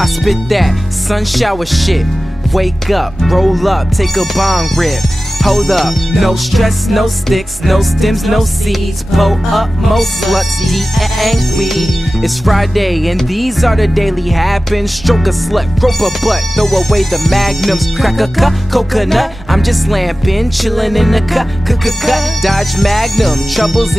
I spit that sun shower shit. Wake up, roll up, take a bong rip. Hold up, no stress, no sticks, no stems, no seeds. Pull up, most sluts, D and weed. It's Friday, and these are the daily happens. Stroke a slut, grope a butt, throw away the magnums. Crack a cut, coconut. I'm just lamping, chillin' in the cut, cut, cut, cut. Dodge magnum, troubles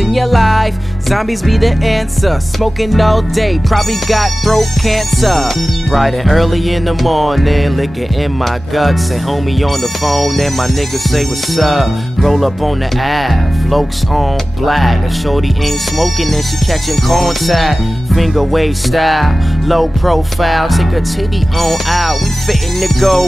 in your life. Zombies be the answer. Smoking all day, probably got throat cancer. Bright and early in the morning, liquor in my guts. And homie on the phone, and my nigga say what's up. Roll up on the Ave, lokes on black. A shorty ain't smoking and she catching contact. Finger wave style, low profile. Take a titty on out, we fitting to go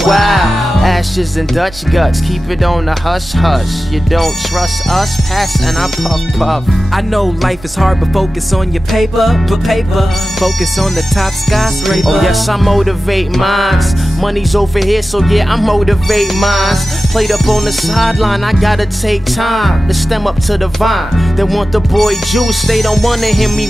wild. Ashes and Dutch guts, keep it on the hush hush. You don't trust us, pass and I puff puff. I know life is hard, but focus on your paper, but paper. Focus on the top skyscraper. Oh yes, I motivate minds. Money's over here, so yeah, I motivate minds. Played up on the I gotta take time to stem up to the vine. They want the boy juice, they don't wanna hear me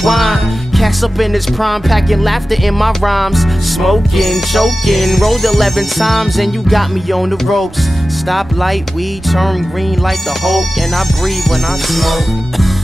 whine. Cast up in his prime, packing laughter in my rhymes. Smoking, choking, rolled 11 times, and you got me on the ropes. Stop light, weed, turn green like the Hulk, and I breathe when I smoke.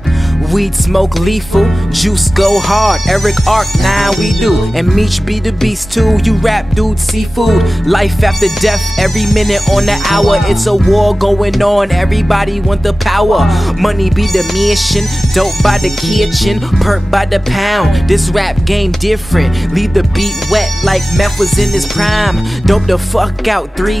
Weed smoke lethal, juice go hard. Erick Arc, now we do. And Meech be the beast too. You rap dude, seafood. Life after death, every minute on the hour. It's a war going on. Everybody want the power. Money be the mission. Dope by the kitchen, perk by the pound. This rap game different. Leave the beat wet like meth was in his prime. Dope the fuck out. Three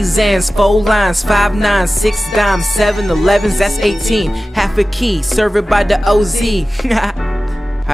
Xans, four lines, five nines, six dimes, seven elevens. That's 18. Half a key, serve it by the OZ. See how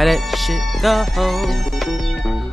that shit go?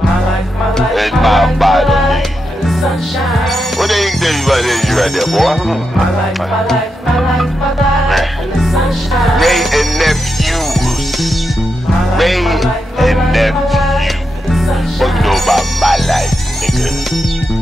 My life, my life, It's my body. sunshine. What they tell you about this right there, boy? My life, my life, my life, my life, in the sunshine. Ray and nephews. Ray and nephews. What you know about my life, nigga?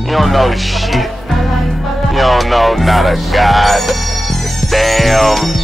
You don't know shit. You don't know not a god. Damn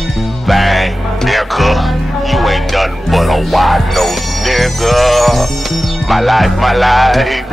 wide nose nigga. My life, my life.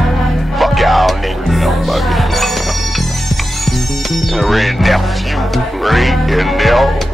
Fuck y'all niggas, know, fuck it. Nephew. And nephew.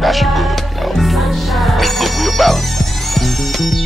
That shit good, you know. We good, we about it.